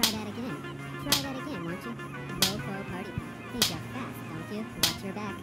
Try that again. Try that again, won't you? Mofo party. Think you're fast, don't you? Watch your back.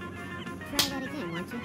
Try that again, won't you?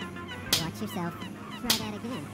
Watch yourself. Try that again.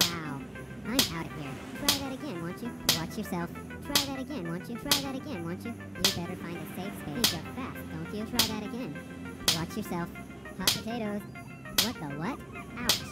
Wow. I'm out of here. Try that again, won't you? Watch yourself. Try that again, won't you? Try that again, won't you? You better find a safe space. Think you're fast, don't you? Try that again. Watch yourself. Hot potatoes. What the what? Ouch.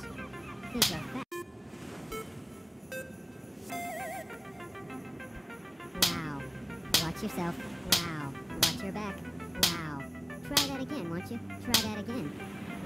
Watch yourself. Wow. Watch your back. Wow. Try that again, won't you? Try that again.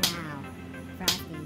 Wow. Frosty.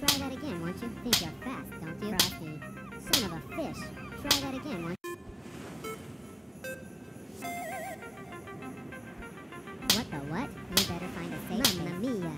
Try that again, won't you? Think you're fast, don't you? Frosty. Son of a fish. Try that again, won't you? What the what? You better find a safe Mamma mia.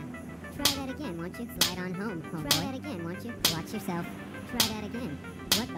Try that again, won't you? Slide on home, homeboy. Try that again, won't you? Watch yourself. Try that again. What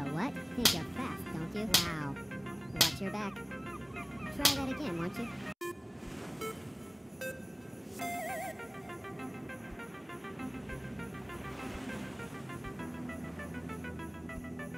Try that again, won't you?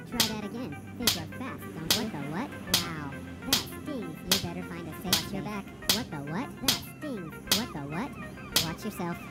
Try that again. Think you're fast, don't? What the what? Wow. That stings. You better find a safe Watch your back. What the what? That stings. What the what? Watch yourself.